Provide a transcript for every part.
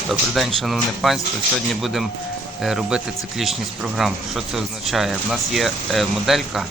Добрий день, шановне панство. Сьогодні будемо е, робити циклічність програм. Що це означає? У нас є е, моделька,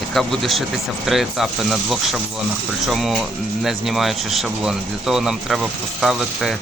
яка буде шитися в три етапи на двох шаблонах, причому не знімаючи шаблони. Для того нам треба поставити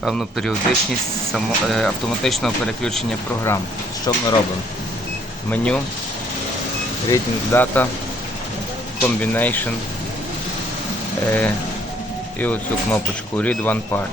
певну періодичність е, автоматичного переключення програм. Що ми робимо? Меню, Reading Data, Combination і оцю кнопочку Read One Part.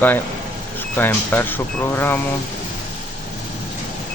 Шукаємо, шукаємо першу програму.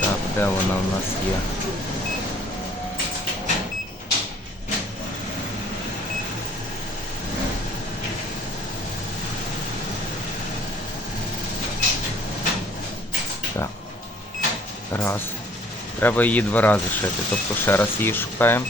Так, де вона в нас є? Так. Раз. Треба її два рази шити, тобто ще раз її шукаємо.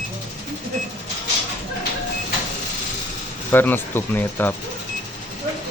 Тепер наступний етап.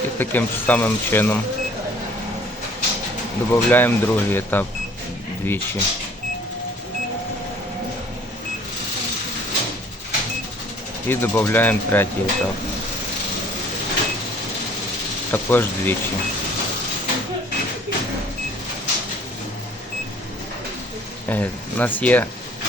І таким самим чином додаємо другий етап двічі. І додаємо третій етап. Також двічі. Е, У нас є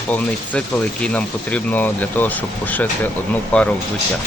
повний цикл, який нам потрібно для того, щоб пошити одну пару взуття.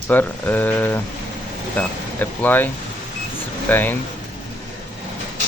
Тепер е, так, apply, certain.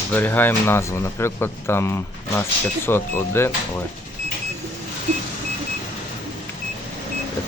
Зберігаємо назву. Наприклад, там у нас 501. Ой.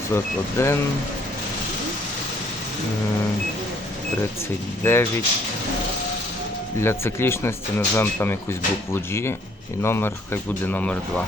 501. 39. Для циклічності назвемо там якусь букву G і номер, хай буде номер 2.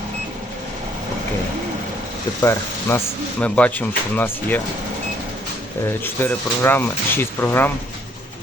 Окей. Тепер у нас, ми бачимо, що в нас є 4 програми, 6 програм,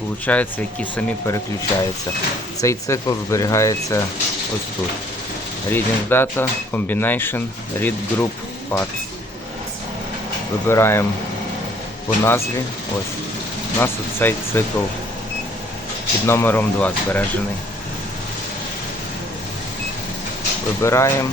виходить, які самі переключаються. Цей цикл зберігається ось тут. Reading Data, Combination, Read Group Parts. Вибираємо по назві. Ось. У нас цей цикл під номером 2 збережений. Вибираємо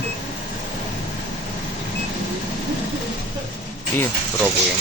і пробуємо,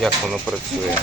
як воно працює.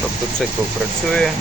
Тобто цикл працює.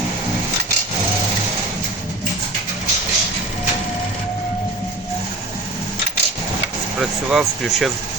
Спрацював,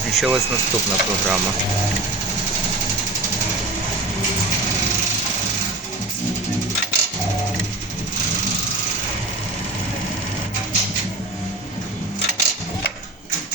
включилась наступна програма.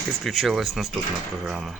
І включилась наступна програма.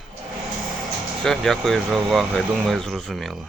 Все, дякую за увагу. Я думаю, зрозуміло.